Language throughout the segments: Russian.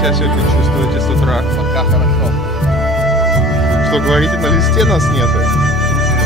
себя сегодня чувствуете с утра? Пока хорошо. Что говорите, на листе нас нету?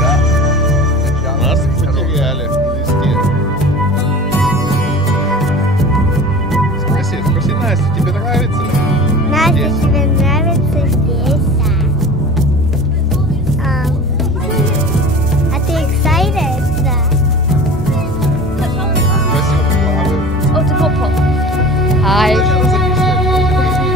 Да. Начало Нас хорошо. потеряли на листе. Спроси, спроси, Настя, тебе нравится? Настя, Здесь. тебе нравится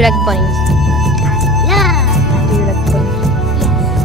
you like bunnies? Love. Do you like bunnies? Yes.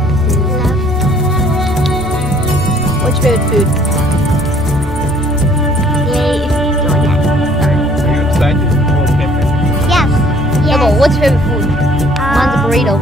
Love. What's your favorite food? Yay. Are you excited for camping? Yes. Yeah, but what's your favorite food? Mine's a Um, burrito.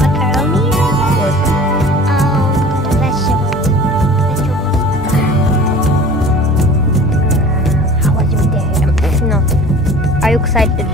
Macaroni, I Um, vegetables. Vegetables. How was your day? No. Are you excited?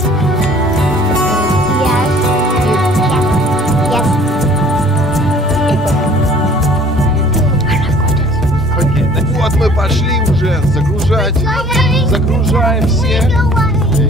drives here. Your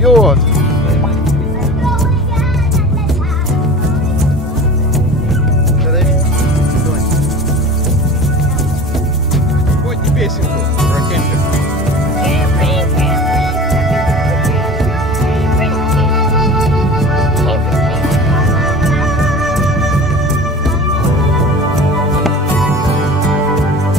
Yours.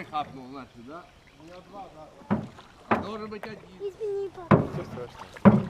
Ты мой хапнул, значит, да? У меня два, да. Должен быть один. Извини, папа. Ничего страшного.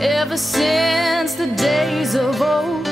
Ever since the days of old,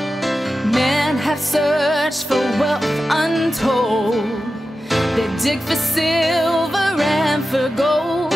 men have searched for wealth untold. They dig for silver and for gold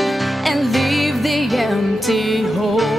and leave the empty hole.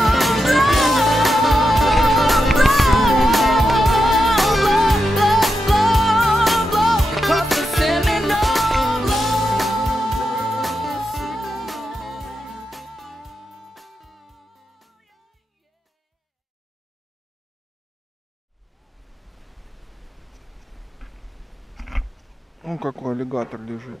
аллигатор лежит.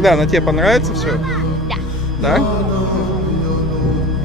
Богдан, а тебе понравится все? Да. Да?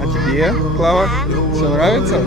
А тебе, Клава? Все нравится?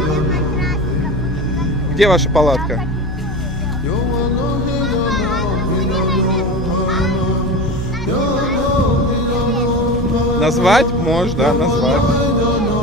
Где ваша палатка? Назвать? Можешь, да, назвать.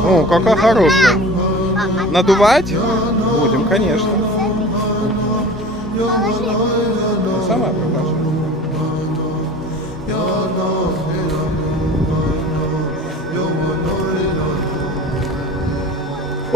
О, какая хорошая. Надувать? Будем, конечно.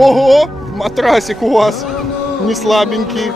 Ого, матрасик у вас не слабенький.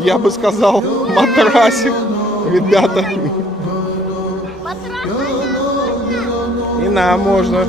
Я бы сказал, матрасик. Ребята, и нам можно.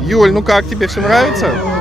Юль, ну как тебе все нравится?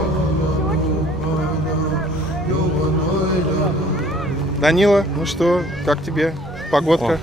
Данила, ну что, как тебе погодка?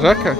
Жарко?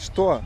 Что?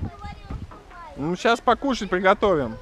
Ну, сейчас покушать приготовим.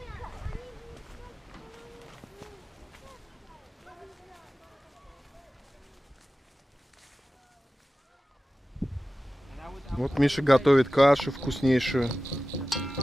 Вот Миша готовит кашу вкуснейшую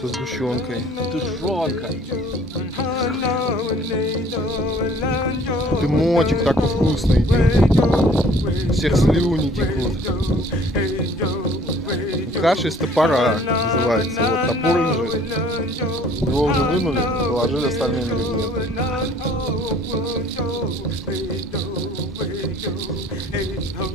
со сгущенкой. Тушенка. Дымочек такой вкусный идет. Всех слюни текут. Каша из топора называется. Вот топор лежит. Его уже вынули, положили остальные ингредиенты.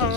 А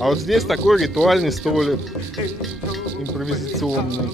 вот здесь такой ритуальный столик импровизационный.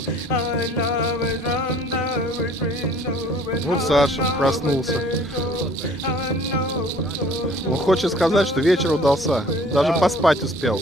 Вот Саша проснулся. Он хочет сказать, что вечер удался. Даже поспать успел.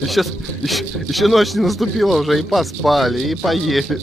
Еще, еще, еще ночь не наступила уже, и поспали, и поели.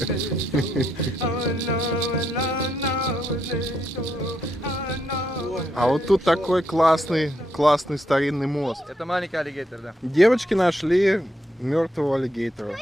А вот тут такой классный, классный старинный мост. Это маленький аллигейтор, да. Девочки нашли мертвого аллигейтора.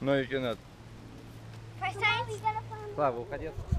No, you cannot. Faz? Claro, vou ficar.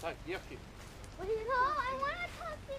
Tell secrets.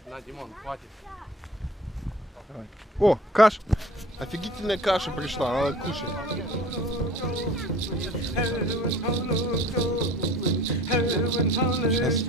На, Димон, хватит. О, каша. Офигительная каша пришла, надо кушать. Сейчас.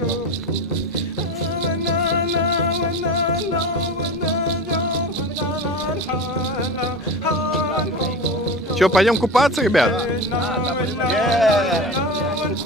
Че, пойдем купаться, ребят?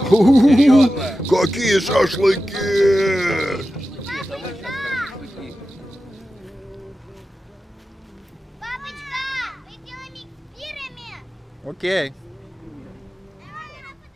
Какие шашлыки! Окей.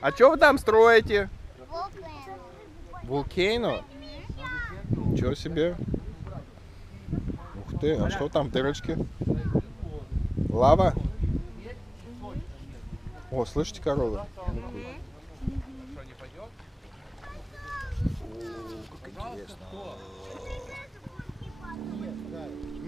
А что вы там строите? Вулкейно? Ничего себе. Ух ты, а что там в дырочке? Лава? О, слышите коровы?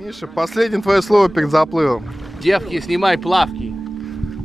Миша, последнее твое слово перед заплывом. Девки, снимай плавки.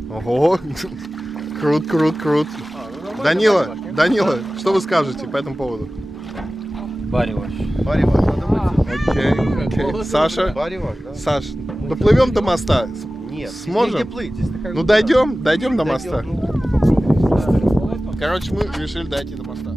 Ого, крут, крут, крут. Данила, Данила, что вы скажете по этому поводу? Бариваш. Окей, окей. Саша, Бариваш, да? Саш, доплывем до моста? Нет, Сможем? не плыть, здесь такая Ну дойдем, дойдем до Дойдем, моста. ну. Короче, мы решили дойти до моста.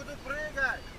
Я буду прыгать!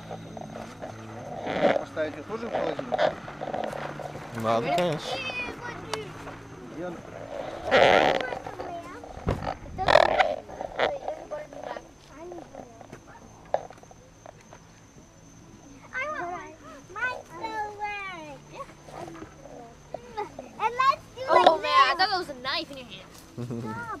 Stop.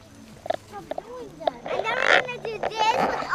Stop doing that. I don't want to do this.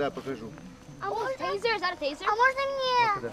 да, покажу. А можно... Taser, is that? А можно мне...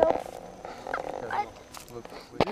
Да.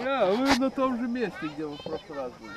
Я, вы на том же месте, где вы в прошлый раз были.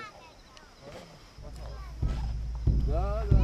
Да, да.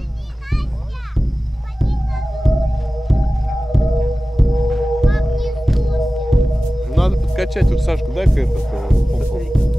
Надо подкачать вот Сашку, дай-ка этот помпу.